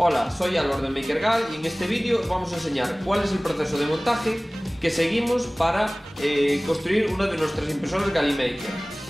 Hola, soy Álvaro de MakerGal y en este vídeo os vamos a enseñar cuál es el proceso de montaje que seguimos para eh, construir una de nuestras impresoras Galimaker.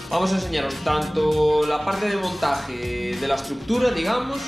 Vamos a enseñaros tanto la parte de montaje de la estructura, digamos,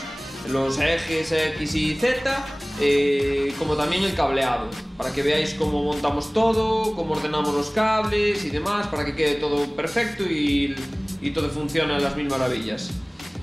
los ejes X y Z, eh, como también el cableado, para que veáis cómo montamos todo, cómo ordenamos los cables y demás, para que quede todo perfecto y, y todo funcione a las mil maravillas.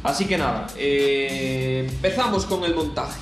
Así que nada, eh, empezamos con el montaje.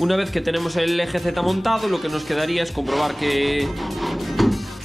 Una vez que tenemos el eje Z montado, lo que nos quedaría es comprobar que,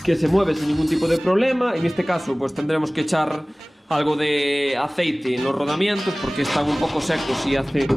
que se mueve sin ningún tipo de problema. En este caso, pues tendremos que echar algo de aceite en los rodamientos porque están un poco secos y hace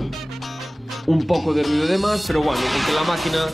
un poco de ruido de más, pero bueno, con que la máquina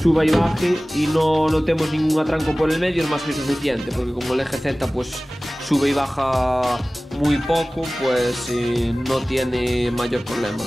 suba y baje y no notemos ningún atranco por el medio es más que suficiente, porque como el eje Z pues sube y baja muy poco, pues eh, no tiene mayor problema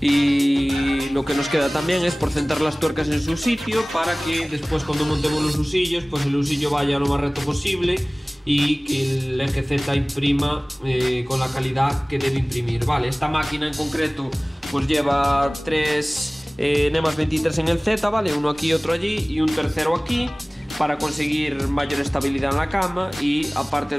y lo que nos queda también es por centrar las tuercas en su sitio para que después cuando montemos los usillos pues el usillo vaya lo más recto posible y que el eje Z imprima eh, con la calidad que debe imprimir. Vale esta máquina en concreto pues lleva tres eh, NEMAS 23 en el Z vale uno aquí otro allí y un tercero aquí para conseguir mayor estabilidad en la cama y aparte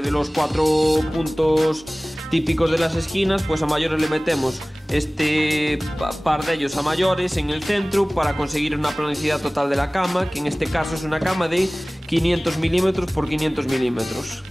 de los cuatro puntos típicos de las esquinas, pues a mayores le metemos este par de ellos a mayores en el centro para conseguir una planicidad total de la cama, que en este caso es una cama de 500 milímetros por 500 milímetros.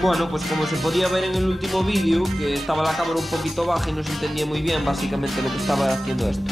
Bueno, pues como se podía ver en el último vídeo, que estaba la cámara un poquito baja y no se entendía muy bien básicamente lo que estaba haciendo esto.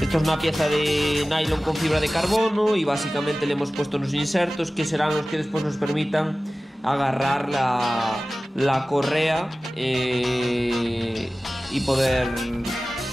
Esto es una pieza de nylon con fibra de carbono y básicamente le hemos puesto unos insertos que serán los que después nos permitan agarrar la, la correa eh, y poder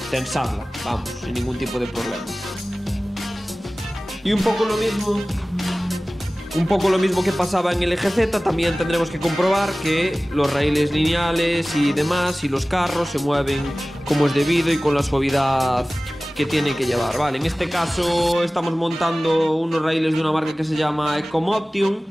tensarla, vamos, sin ningún tipo de problema. Y un poco lo mismo un poco lo mismo que pasaba en el eje Z, también tendremos que comprobar que los raíles lineales y demás y los carros se mueven como es debido y con la suavidad que tiene que llevar, ¿vale? En este caso estamos montando unos raíles de una marca que se llama Ecomoption.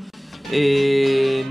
Eh,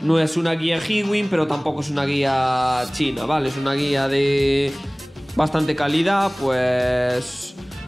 no es una guía Hewin, pero tampoco es una guía china, ¿vale? Es una guía de bastante calidad, pues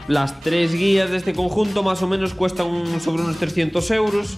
las tres guías de este conjunto más o menos cuestan sobre unos 300 euros.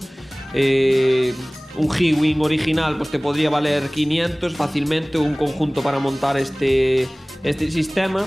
Eh, un Hewin original pues te podría valer 500 fácilmente un conjunto para montar este, este sistema.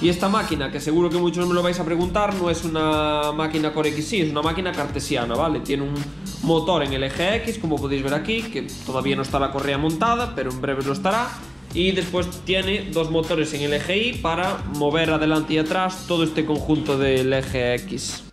Y esta máquina, que seguro que muchos me lo vais a preguntar, no es una máquina Core XY, es una máquina cartesiana, ¿vale? Tiene un motor en el eje X, como podéis ver aquí, que todavía no está la correa montada, pero en breve lo estará y después tiene dos motores en el eje Y para mover adelante y atrás todo este conjunto del eje X.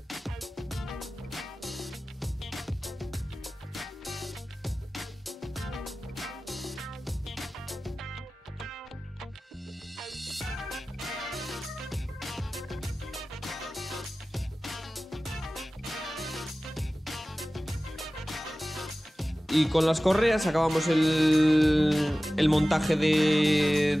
Y con las correas acabamos el, montaje de,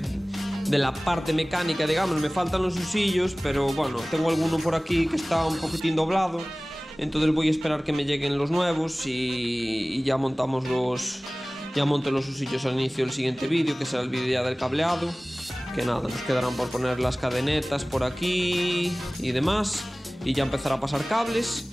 la parte mecánica, digamos. Me faltan los usillos, pero bueno, tengo alguno por aquí que está un poquitín doblado. Entonces voy a esperar que me lleguen los nuevos y, y ya montamos los... Ya monto los usillos al inicio del siguiente vídeo, que será el vídeo ya del cableado. Que nada, nos quedarán por poner las cadenetas por aquí y demás. Y ya empezar a pasar cables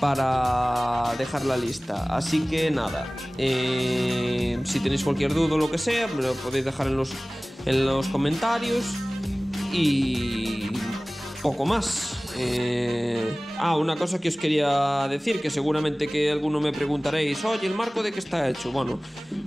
para dejar la lista. Así que nada, eh, si tenéis cualquier duda o lo que sea, me lo podéis dejar en los, en los comentarios. Y poco más. Eh, ah, una cosa que os quería decir, que seguramente que alguno me preguntaréis, oye, ¿el marco de qué está hecho? Bueno,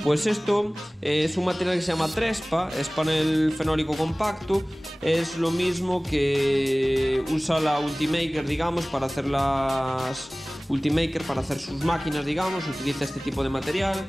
pues esto es un material que se llama Trespa, es panel fenólico compacto, es lo mismo que usa la Ultimaker, digamos, para hacer las Ultimaker para hacer sus máquinas, digamos, utiliza este tipo de material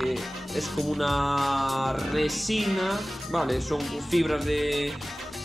que es como una resina, vale, son fibras de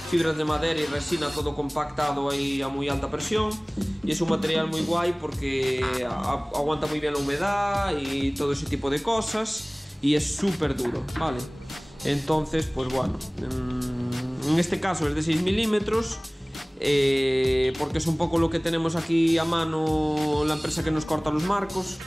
fibras de madera y resina todo compactado ahí a muy alta presión y es un material muy guay porque aguanta muy bien la humedad y todo ese tipo de cosas y es súper duro, ¿vale? Entonces, pues bueno, en este caso es de 6 milímetros eh, porque es un poco lo que tenemos aquí a mano la empresa que nos corta los marcos.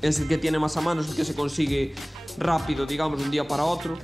Es el que tiene más a mano, es el que se consigue rápido, digamos, de un día para otro.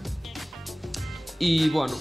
Y bueno,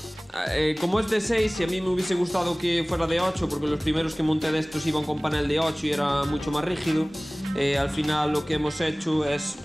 eh, como es de 6 y a mí me hubiese gustado que fuera de 8 porque los primeros que monté de estos iban con panel de 8 y era mucho más rígido eh, al final lo que hemos hecho es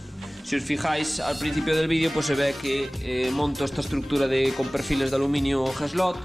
si os fijáis al principio del vídeo pues se ve que eh, monto esta estructura de, con perfiles de aluminio G-Slot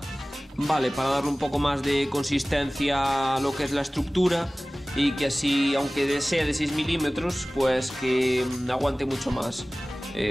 vale para darle un poco más de consistencia a lo que es la estructura y que así aunque sea de 6 milímetros pues que mm, aguante mucho más.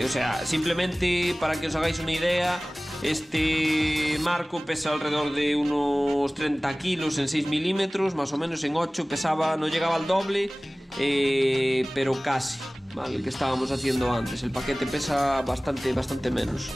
O sea simplemente para que os hagáis una idea este marco pesa alrededor de unos 30 kilos en 6 milímetros, más o menos en 8 pesaba, no llegaba al doble, eh, pero casi, ¿vale? El que estábamos haciendo antes. El paquete pesa bastante, bastante menos.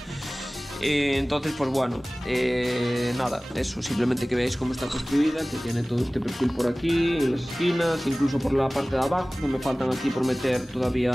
Eh, entonces, pues bueno, eh, nada, eso, simplemente que veáis cómo está construida, que tiene todo este perfil por aquí, en las esquinas, incluso por la parte de abajo, que me faltan aquí por meter todavía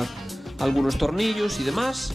algunos tornillos y demás.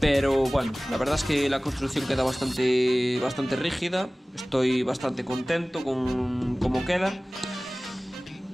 Pero bueno, la verdad es que la construcción queda bastante, bastante rígida. Estoy bastante contento con cómo queda.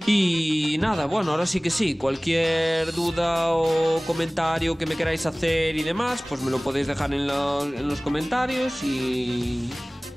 Y nada, bueno, ahora sí que sí. Cualquier duda o comentario que me queráis hacer y demás, pues me lo podéis dejar en los, en los comentarios. Y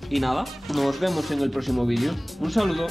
nada, nos vemos en el próximo vídeo. Un saludo.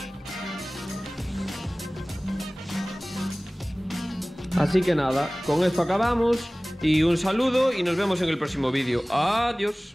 Así que nada, con esto acabamos. Y un saludo y nos vemos en el próximo vídeo. Adiós.